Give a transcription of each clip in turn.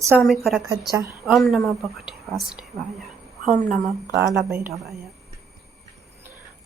ಸ್ವಾಮಿ ಕೊರಕಜ್ಜ ಓಂ ನಮ ಭಗವತಿ ವಾಸುದೇವಾಯ ಓಂ ನಮ ಕಾಲಭೈರವಾಯ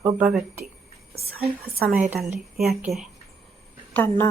ಒಬ್ಬ ವ್ಯಕ್ತಿ ಸಾಯುವ ಸಮಯದಲ್ಲಿ ಯಾಕೆ ತನ್ನ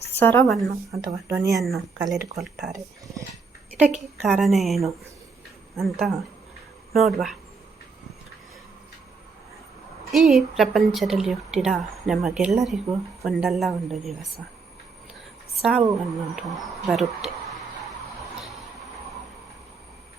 ಸ್ವರವನ್ನು ಅಥವಾ ಧ್ವನಿಯನ್ನು ಕಳೆದುಕೊಳ್ತಾರೆ? ಇದಕ್ಕೆ ಕಾರಣ ಏನು ಅಂತ ನೋಡುವ. ಈ ಪ್ರಪಂಚದಲ್ಲಿ ಹುಟ್ಟಿದ ನಮಗೆಲ್ಲರಿಗೂ ಒಂದಲ್ಲ ಒಂದು ದಿವಸ. ಸಾವು ಅನ್ನೋದು ಬರುತ್ತೆ.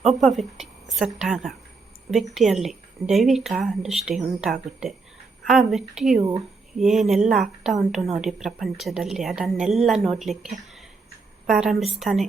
ಒಬ್ಬ ವ್ಯಕ್ತಿ ಸತ್ತಾಗ ವ್ಯಕ್ತಿಯಲ್ಲಿ ದೈವಿಕ ದೃಷ್ಟಿ ಉಂಟಾಗುತ್ತೆ. ಆ ವ್ಯಕ್ತಿಯು ಏನೆಲ್ಲ ಆಗ್ತಾ ಉಂಟು ನೋಡಿ ಪ್ರಪಂಚದಲ್ಲಿ, ಅದನ್ನೆಲ್ಲ ನೋಡಲಿಕ್ಕೆ ಪ್ರಾರಂಭಿಸ್ತಾನೆ.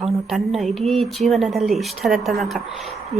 ಅವನು ತನ್ನ ಇಡೀ ಜೀವನದಲ್ಲಿ ಇಷ್ಟರ ತನಕ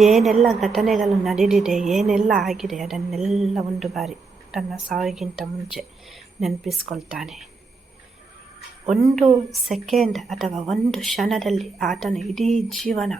ಏನೆಲ್ಲ ಘಟನೆಗಳು ನಡೆದಿದೆ, ಏನೆಲ್ಲ ಆಗಿದೆ, ಅದನ್ನೆಲ್ಲ ಒಂದು ಬಾರಿ ತನ್ನ ಸಾವಿಗಿಂತ ಮುಂಚೆ ನೆನಪಿಸ್ಕೊಳ್ತಾನೆ. ಒಂದು ಸೆಕೆಂಡ್ ಅಥವಾ ಒಂದು ಕ್ಷಣದಲ್ಲಿ ಆತನ ಇಡೀ ಜೀವನ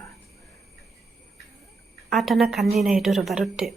ಆತನ ಕಣ್ಣಿನ ಎದುರು ಬರುತ್ತೆ.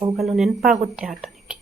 ಹೋಗಲು ನೆನಪಾಗುತ್ತೆ ಆತನಿಗೆ.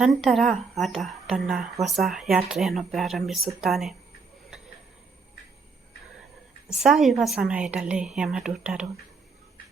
ನಂತರ ಆತ ತನ್ನ ಹೊಸ ಯಾತ್ರೆಯನ್ನು ಪ್ರಾರಂಭಿಸುತ್ತಾನೆ. ಸಾಯುವ ಸಮಯದಲ್ಲಿ ಯಮದೂತರು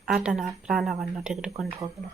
ಆತನ ಪ್ರಾಣವನ್ನು ತೆಗೆದುಕೊಂಡು ಹೋಗಲು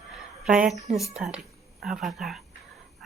ಪ್ರಯತ್ನಿಸ್ತಾರೆ. ಆವಾಗ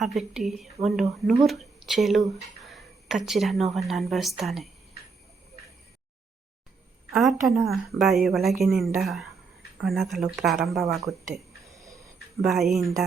ಆ ವ್ಯಕ್ತಿ ಒಂದು ನೂರು ಚೇಳು ಕಚ್ಚಿದ ನೋವನ್ನು ಅನುಭವಿಸ್ತಾನೆ. ಆತನ ಬಾಯಿ ಒಳಗಿನಿಂದ ಒಣಗಲು ಪ್ರಾರಂಭವಾಗುತ್ತೆ. ಬಾಯಿಯಿಂದ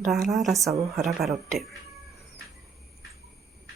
ಲಾಲಾರಸವು ಹೊರಬರುತ್ತೆ.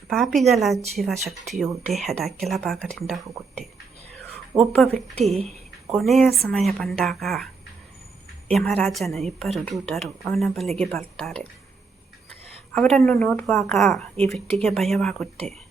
ಪಾಪಿಗಳ ಜೀವಶಕ್ತಿಯು ದೇಹದ ಕೆಳಭಾಗದಿಂದ ಹೋಗುತ್ತೆ. ಒಬ್ಬ ವ್ಯಕ್ತಿ ಕೊನೆಯ ಸಮಯ ಬಂದಾಗ ಯಮರಾಜನ ಇಬ್ಬರು ದೂತರು ಅವನ ಬಳಿಗೆ ಬರ್ತಾರೆ. ಅವರನ್ನು ನೋಡುವಾಗ ಈ ವ್ಯಕ್ತಿಗೆ ಭಯವಾಗುತ್ತೆ.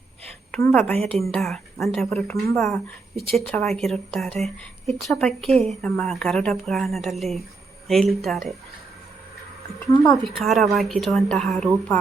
ತುಂಬ ಭಯದಿಂದ, ಅಂದರೆ ಅವರು ತುಂಬ ವಿಚಿತ್ರವಾಗಿರುತ್ತಾರೆ. ಇದರ ಬಗ್ಗೆ ನಮ್ಮ ಗರುಡ ಪುರಾಣದಲ್ಲಿ ಹೇಳಿದ್ದಾರೆ. ತುಂಬ ವಿಕಾರವಾಗಿರುವಂತಹ ರೂಪ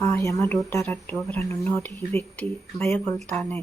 ಆ ಯಮದೂತರದ್ದು. ಅವರನ್ನು ನೋಡಿ ಈ ವ್ಯಕ್ತಿ ಭಯಗೊಳ್ತಾನೆ.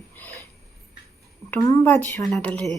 ತುಂಬ ಜೀವನದಲ್ಲಿ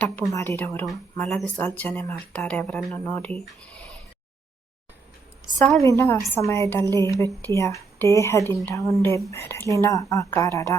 ತಪ್ಪು ಮಾಡಿದವರು ಮಲವಿಸರ್ಜನೆ ಮಾಡ್ತಾರೆ ಅವರನ್ನು ನೋಡಿ. ಸಾವಿನ ಸಮಯದಲ್ಲಿ ವ್ಯಕ್ತಿಯ ದೇಹದಿಂದ ಒಂದೇ ಬೆರಳಿನ ಆಕಾರದ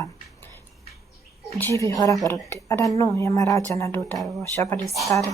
ಜೀವಿ ಹೊರಬರುತ್ತೆ. ಅದನ್ನು ಯಮರಾಜನ ದೂತರು ವಶಪಡಿಸ್ತಾರೆ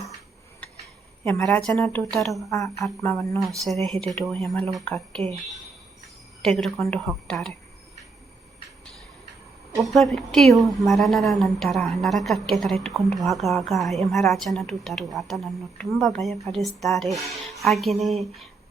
ಯಮರಾಜನ ದೂತರು ಆ ಆತ್ಮವನ್ನು ಸೆರೆ ಹಿಡಿದು ಯಮಲೋಕಕ್ಕೆ ತೆಗೆದುಕೊಂಡು ಹೋಗ್ತಾರೆ. ಒಬ್ಬ ವ್ಯಕ್ತಿಯು ಮರಣದ ನಂತರ ನರಕಕ್ಕೆ ಕರೆದುಕೊಂಡು ಹೋಗುವಾಗ ಯಮರಾಜನ ದೂತರು ಆತನನ್ನು ತುಂಬ ಭಯಪಡಿಸ್ತಾರೆ ಹಾಗೆಯೇ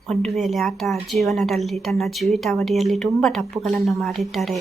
ಒಂದು ವೇಳೆ ಆತ ಜೀವನದಲ್ಲಿ ತನ್ನ ಜೀವಿತಾವಧಿಯಲ್ಲಿ ತುಂಬ ತಪ್ಪುಗಳನ್ನು ಮಾಡಿದ್ದಾರೆ,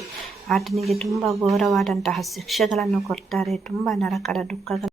ಆತನಿಗೆ ತುಂಬ ಘೋರವಾದಂತಹ ಶಿಕ್ಷೆಗಳನ್ನು ಕೊಡ್ತಾರೆ, ತುಂಬ ನರಕದ ದುಃಖಗಳು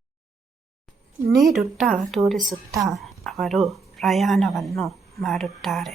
ನೀಡುತ್ತಾ ತೋರಿಸುತ್ತಾ ಅವರು ಪ್ರಯಾಣವನ್ನು ಮಾಡುತ್ತಾರೆ.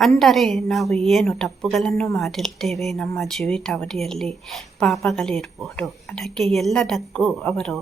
ಅಂದರೆ ನಾವು ಏನು ತಪ್ಪುಗಳನ್ನು ಮಾಡಿರ್ತೇವೆ ನಮ್ಮ ಜೀವಿತಾವಧಿಯಲ್ಲಿ? ಪಾಪಗಳಿರ್ಬೋದು. ಅದಕ್ಕೆ ಎಲ್ಲದಕ್ಕೂ ಅವರು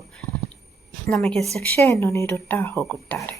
ನಮಗೆ ಶಿಕ್ಷೆಯನ್ನು ನೀಡುತ್ತಾ ಹೋಗುತ್ತಾರೆ.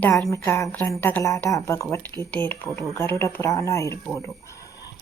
ಧಾರ್ಮಿಕ ಗ್ರಂಥಗಳಾದ ಭಗವದ್ಗೀತೆ ಇರ್ಬೋದು, ಗರುಡ ಪುರಾಣ ಇರ್ಬೋದು,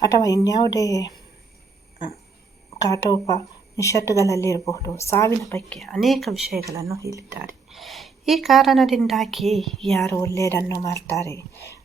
ಅಥವಾ ಇನ್ಯಾವುದೇ ಕಾಟೋಪ ನಿಷತ್ತುಗಳಲ್ಲಿರಬಹುದು ಸಾವಿನ ಬಗ್ಗೆ ಅನೇಕ ವಿಷಯಗಳನ್ನು ಹೇಳಿದ್ದಾರೆ. ಈ ಕಾರಣದಿಂದಾಗಿ ಯಾರು ಒಳ್ಳೆಯದನ್ನು ಮಾಡ್ತಾರೆ?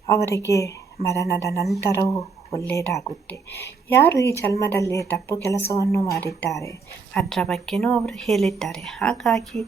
ಅವರಿಗೆ ಮರಣದ ನಂತರವೂ ಒಳ್ಳೆಯದಾಗುತ್ತೆ ಯಾರು ಈ ಜನ್ಮದಲ್ಲಿ ತಪ್ಪು ಕೆಲಸವನ್ನು ಮಾಡಿದ್ದಾರೆ ಅದರ ಬಗ್ಗೆನೂ ಅವರು ಹೇಳಿದ್ದಾರೆ. ಹಾಗಾಗಿ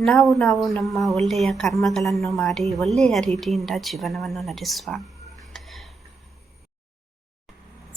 ನಾವು ನಾವು ನಮ್ಮ ಒಳ್ಳೆಯ ಕರ್ಮಗಳನ್ನು ಮಾಡಿ ಒಳ್ಳೆಯ ರೀತಿಯಿಂದ ಜೀವನವನ್ನು ನಡೆಸುವ.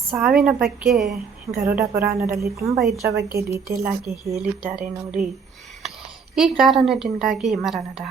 ಸಾವಿನ ಬಗ್ಗೆ ಗರುಡ ಪುರಾಣದಲ್ಲಿ ತುಂಬ ಇದರ ಬಗ್ಗೆ ಡೀಟೇಲ್ ಆಗಿ ಹೇಳಿದ್ದಾರೆ ನೋಡಿ. ಈ ಕಾರಣದಿಂದಾಗಿ ಮರಣದ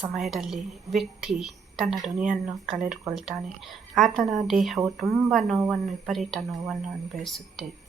ಸಮಯದಲ್ಲಿ ವ್ಯಕ್ತಿ ತನ್ನ ಧ್ವನಿಯನ್ನು ಕಳೆದುಕೊಳ್ತಾನೆ. ಆತನ ದೇಹವು ತುಂಬ ನೋವನ್ನು, ವಿಪರೀತ ನೋವನ್ನು ಅನುಭವಿಸುತ್ತೆ.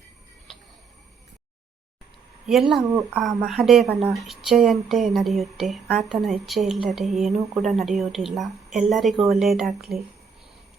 ಎಲ್ಲವೂ ಆ ಮಹಾದೇವನ ಇಚ್ಛೆಯಂತೆ ನಡೆಯುತ್ತೆ. ಆತನ ಇಚ್ಛೆ ಇಲ್ಲದೆ ಏನೂ ಕೂಡ ನಡೆಯುವುದಿಲ್ಲ. ಎಲ್ಲರಿಗೂ ಒಳ್ಳೆಯದಾಗಲಿ.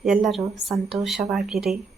ಎಲ್ಲರೂ ಸಂತೋಷವಾಗಿರಿ.